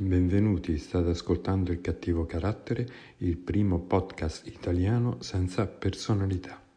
Benvenuti, state ascoltando Il cattivo carattere, il primo podcast italiano senza personalità.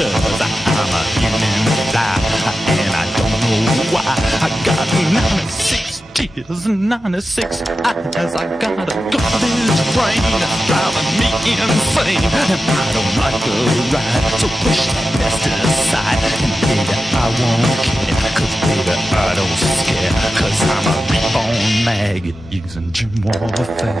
And I don't know why. I got 96 tears and 96 eyes. I got a garbage brain that's driving me insane, and I don't like the ride. So push that mess aside, and baby, I won't care, cause baby, I don't scare, cause I'm a reborn maggot using gym warfare.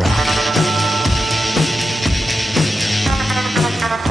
Rock.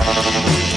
I'm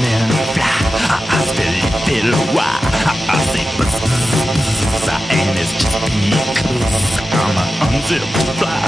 human fly. I, still feel why. I, say buzz, buzz, and it's just because I'm an unzipped fly.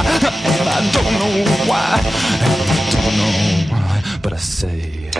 And I don't know why. I don't know why. But I say,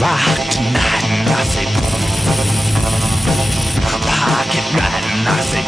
rock tonight. And I say, rock it right. And I say,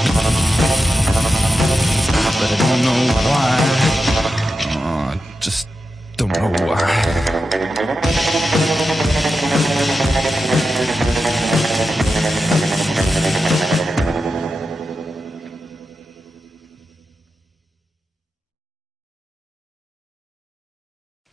but I don't know why. Oh, just know why.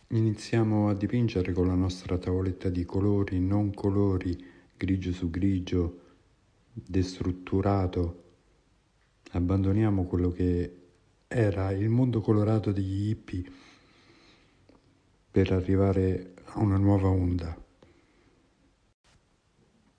Iniziamo a dipingere con la nostra tavoletta di colori, non colori, grigio su grigio, destrutturato. Abbandoniamo quello che era il mondo colorato degli hippie per arrivare a una nuova onda.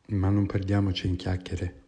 Ma non perdiamoci in chiacchiere.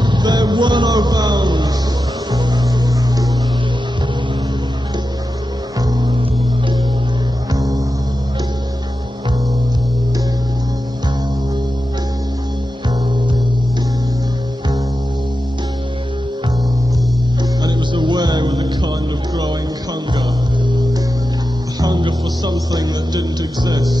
Didn't exist.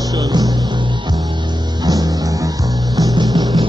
Dimension.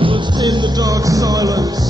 But in the dark silence,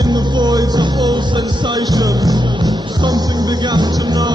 in the voids of all sensation, something began to know.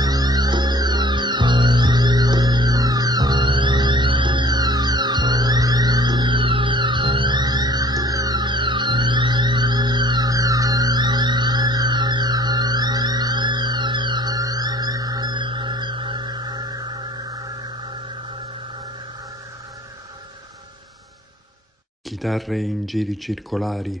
Chitarre in giri circolari.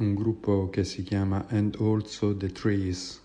Un gruppo che si chiama And Also the Trees.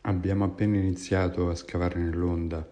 Abbiamo appena iniziato a scavare nell'onda.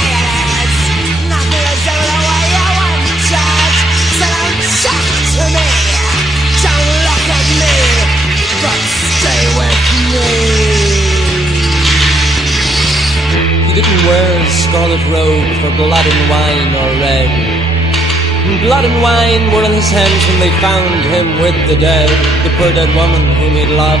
The dead, the poor dead woman whom he'd loved,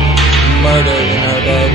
murdered in her bed.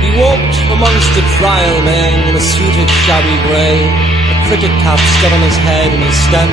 He walked amongst the trial men in a suit of shabby grey, a cricket cap stuck on his head and his step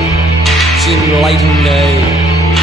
seemed light and gay,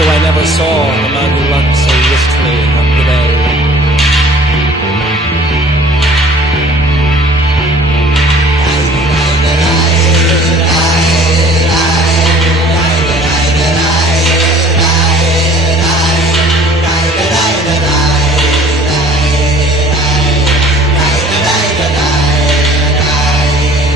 though I never saw a man who looked so wistfully at the day.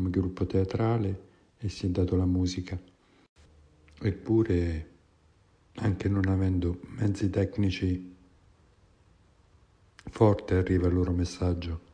Come gruppo teatrale e si è dato la musica. Eppure, anche non avendo mezzi tecnici, forte arriva il loro messaggio.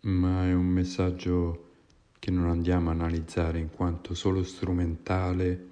Ma è un messaggio che non andiamo a analizzare in quanto solo strumentale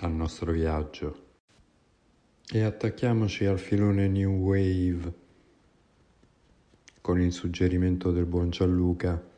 al nostro viaggio. E attacchiamoci al filone New Wave con il suggerimento del buon Gianluca.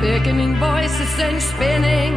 Beckoning voices and spinning.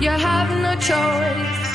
You have no choice.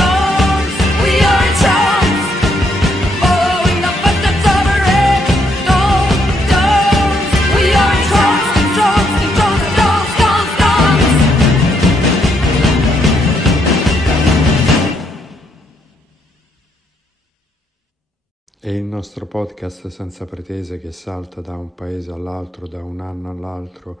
nostro podcast senza pretese che salta da un paese all'altro, da un anno all'altro,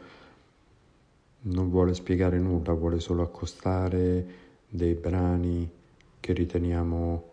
non vuole spiegare nulla, vuole solo accostare dei brani che riteniamo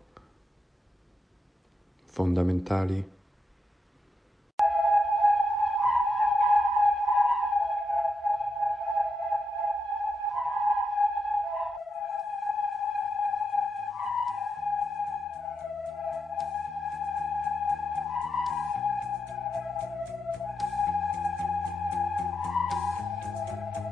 fondamentali?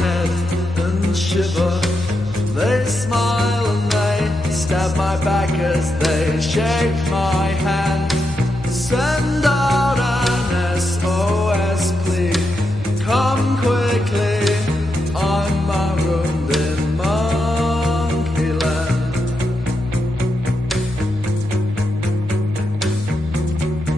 and shiver.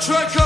track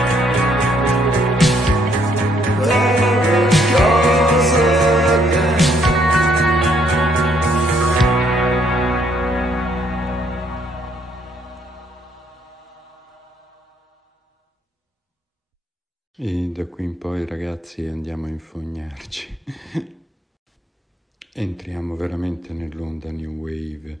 Entriamo veramente nell'onda New Wave,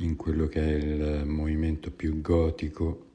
in quello che è il movimento più gotico,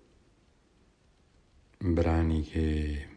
brani che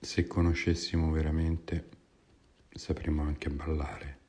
se conoscessimo veramente sapremo anche ballare.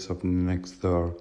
Boys of Next Door,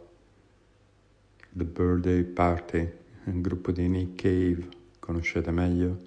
The Birthday Party, un gruppo di Nick Cave, conoscete meglio?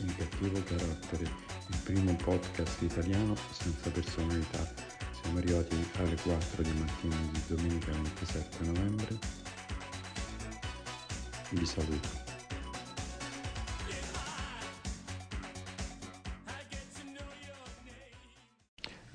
Il cattivo carattere, il primo podcast italiano senza personalità. Siamo arrivati alle 4 di mattina di domenica 27 novembre. Vi saluto.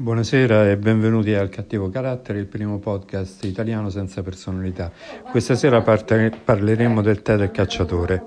Buonasera e benvenuti al Cattivo Carattere, il primo podcast italiano senza personalità. Questa sera parte- parleremo del tè del cacciatore.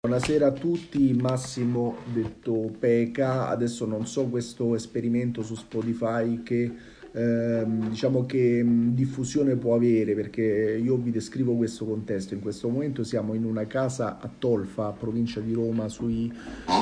Buonasera a tutti, Massimo detto Peca, adesso non so questo esperimento su Spotify che ehm, diciamo che mh, diffusione può avere perché io vi descrivo questo contesto, in questo momento siamo in una casa a Tolfa, provincia di Roma, sui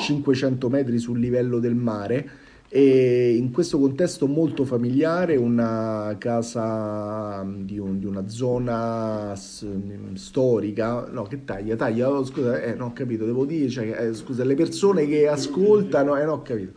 500 metri sul livello del mare e in questo contesto molto familiare, una casa di, un- di una zona s- storica, no che taglia, taglia, oh, scusa, eh, non ho capito, devo dire, cioè, eh, scusa, le persone che ascoltano, eh, non ho capito.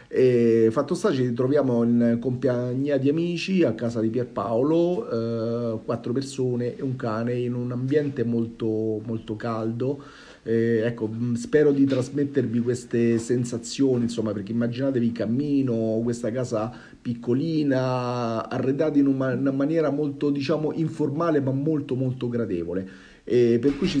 E fatto sta, ci troviamo in compagnia di amici a casa di Pierpaolo, eh, quattro persone e un cane in un ambiente molto, molto caldo. Eh, ecco, mh, spero di trasmettervi queste sensazioni, insomma, perché immaginatevi cammino, questa casa piccolina, arredata in una, una maniera molto, diciamo, informale, ma molto, molto gradevole. E per cui ci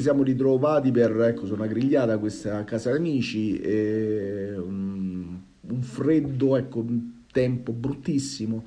siamo ritrovati per ecco, su una grigliata questa casa amici, e, um, un freddo, ecco, un tempo bruttissimo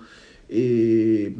E,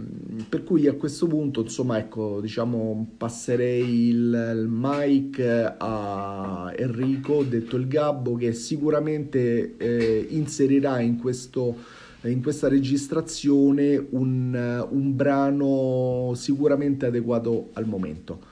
per cui a questo punto, insomma, ecco, diciamo, passerei il, il mic a Enrico, detto il Gabbo, che sicuramente eh, inserirà in, questo, in questa registrazione un, un brano sicuramente adeguato al momento.